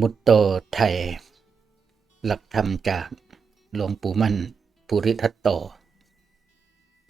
มุตโตไทย หลักธรรมจากหลวงปู่มั่นปุริทัตโต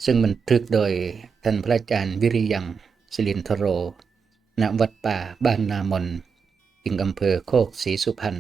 ซึ่งบันทึกโดยท่านพระอาจารย์วิริยังสิรินทโร ณ วัดป่าบ้านนามนอิงอำเภอโคกศรีสุพรรณ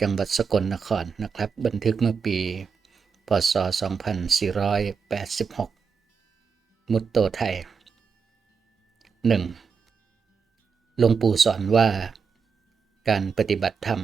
จังหวัดสกลนครนะครับ บันทึกเมื่อปี พศ 2486 มุตโตไทย 1. หลวงปู่สอนว่า การปฏิบัติธรรม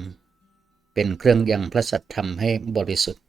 เป็นเครื่องยังพระสัทธรรมให้บริสุทธิ์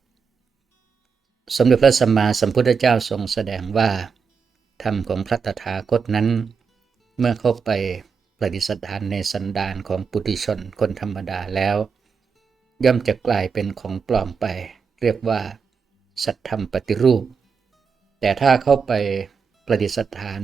สมเด็จพระสัมมาสัมพุทธเจ้าทรงแสดงว่า ธรรมของพระตถาคตนั้น เมื่อเข้าไปประดิษฐานในสันดานของปุถุชนคนธรรมดาแล้ว ย่อมจะกลายเป็นของปลอมไป เรียกว่า สัทธรรมปฏิรูป แต่ถ้าเข้าไปประดิษฐาน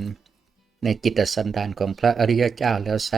ในจิตสันดานของพระอริยเจ้าแล้วไซ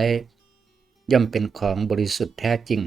ย่อมเป็นของบริสุทธิ์แท้จริง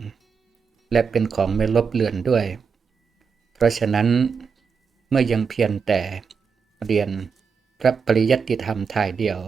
และเป็นของไม่ลบเลือนด้วย เพราะฉะนั้นเมื่อยังเพียงแต่เรียนพระปริยัติธรรมถ่ายเดียว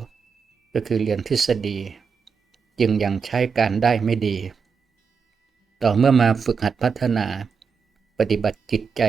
ก็คือเรียนทฤษฎี จึงยังใช้การได้ไม่ดี ต่อเมื่อมาฝึกหัดพัฒนาปฏิบัติจิตใจ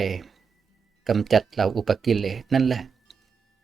กำจัดเหล่าอุปกิเลสนั่นแหละ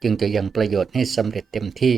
จึงจะยังประโยชน์ให้สำเร็จเต็มที่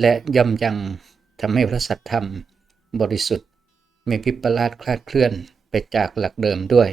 และย่อมยังทำให้พระสัทธรรม บริสุทธิ์ไม่พิปลาสคลาดเคลื่อนไปจากหลักเดิมด้วย